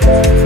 Thank